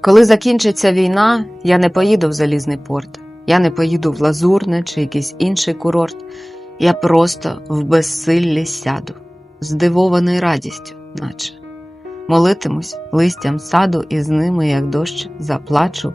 Коли закінчиться війна, я не поїду в Залізний порт, я не поїду в Лазурне чи якийсь інший курорт. Я просто в безсиллі сяду, здивований радістю, наче молитимусь листям саду, і з ними, як дощ, заплачу.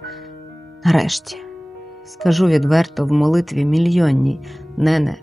Нарешті, скажу відверто в молитві мільйонній, нене,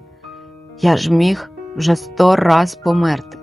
я ж міг вже сто раз померти.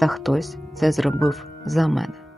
Та хтось це зробив за мене.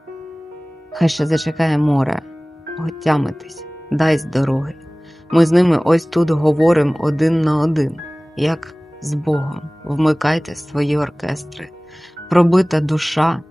Хай ще зачекає море, отямитись, дай з дороги. Ми з ними ось тут говоримо один на один, як з Богом. Вмикайте свої оркестри. Пробита душа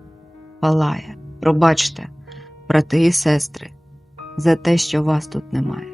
палає. Пробачте, брати і сестри, за те, що вас тут немає.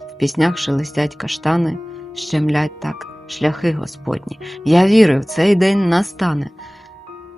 В піснях шелестять каштани, щемлять так шляхи Господні. Я вірив, цей день настане.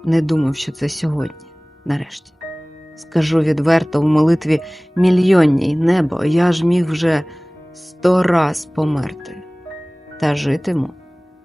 Не думав, що це сьогодні, нарешті. Скажу відверто в молитві мільйонній небо, я ж міг вже сто раз померти. Та житиму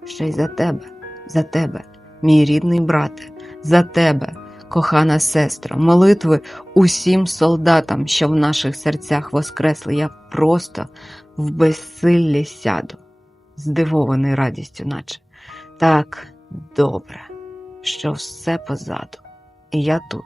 ще й за тебе, за тебе, мій рідний брате, за тебе, кохана сестра, молитви усім солдатам, що в наших серцях воскресли. Я просто в безсиллі сяду, здивований радістю, наче так добре, що все позаду, і я тут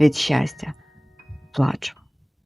від щастя плачу.